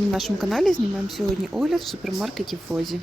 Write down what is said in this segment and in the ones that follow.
на нашому каналі. Знімаємо сьогодні огляд в супермаркеті Фозі.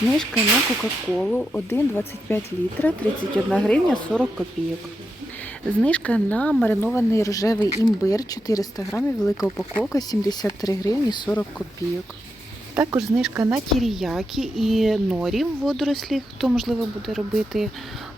Знижка на Кока-Колу 1,25 літра, 31 гривня 40 копійок. Знижка на маринований рожевий імбир 400 грамів, велика упаковка 73 гривні 40 копійок. Також знижка на тіріякі і норі в водорослі, хто можливо буде робити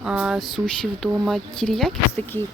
а, суші вдома. Тіріякі це такий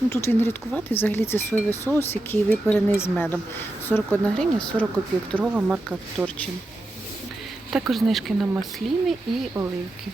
ну, тут він рідкуватий, взагалі це соєвий соус, який випарений з медом. 41 гривня 40 копійок, торгова марка Торчин. Також знижки на масліни і оливки.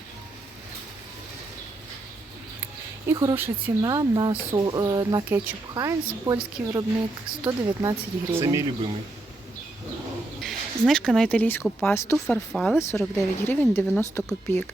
І хороша ціна на, со, е, на кетчуп Хайнс, польський виробник, 119 гривень. Це мій любимий. Знижка на італійську пасту фарфали 49 гривень 90 копійок.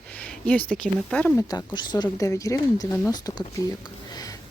І ось такими перами також 49 гривень 90 копійок.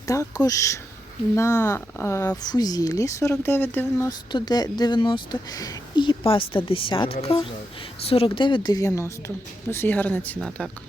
Також на е, фузілі 49,90 і паста десятка 49,90. Досить гарна ціна, так.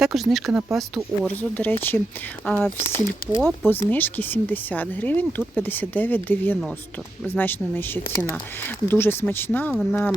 Також знижка на пасту Орзу. До речі, в сільпо по знижці 70 гривень, тут 59,90. Значно нижча ціна. Дуже смачна, вона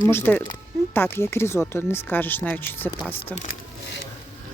можете ну, так, як різото, не скажеш навіть, що це паста.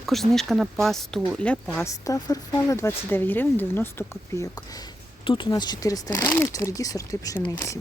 Також знижка на пасту ля паста фарфала 29 гривень 90 копійок. Тут у нас 400 грамів тверді сорти пшениці.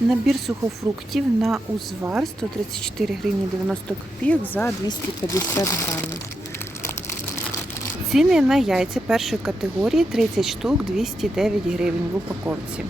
Набір сухофруктів на узвар 134 гривні 90 копійок за 250 грамів. Ціни на яйця першої категорії 30 штук 209 гривень в упаковці.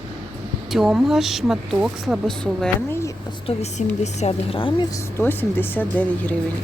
Тьомга, шматок слабосолений 180 грамів 179 гривень.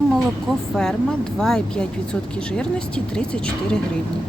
Молоко ферма 2,5% жирності 34 гривні.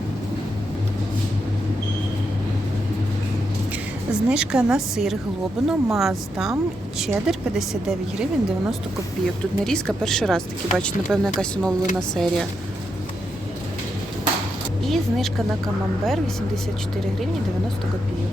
Знижка на сир глобино Маздам чеддер 59 гривень 90 копійок. Тут нарізка перший раз таки бачу, напевно, якась оновлена серія. І знижка на камамбер 84 гривні 90 копійок.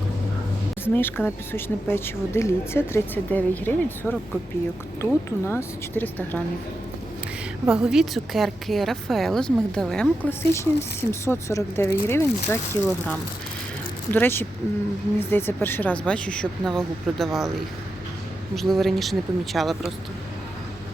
Знижка на пісочне печиво деліця 39 гривень 40 копійок. Тут у нас 400 грамів. Вагові цукерки Рафаело з мигдалем класичні 749 гривень за кілограм. До речі, мені здається, перший раз бачу, щоб на вагу продавали їх. Можливо, раніше не помічала просто.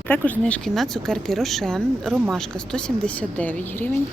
Також знижки на цукерки Рошен, Ромашка 179 гривень,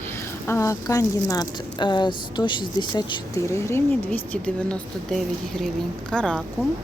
кандінат е, 164 гривні, 299 гривень каракум,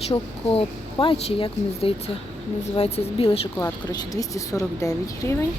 чокопачі, як мені здається, називається білий шоколад, коротше, 249 гривень.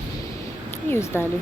І ось далі.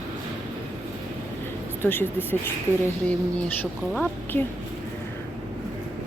164 гривні шоколадки,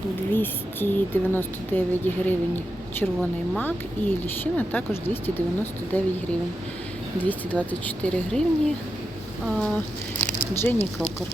299 гривень червоний мак і ліщина також 299 гривень. 224 гривні Дженні Крокер.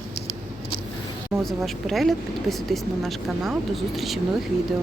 За ваш перегляд, підписуйтесь на наш канал. До зустрічі в нових відео.